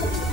you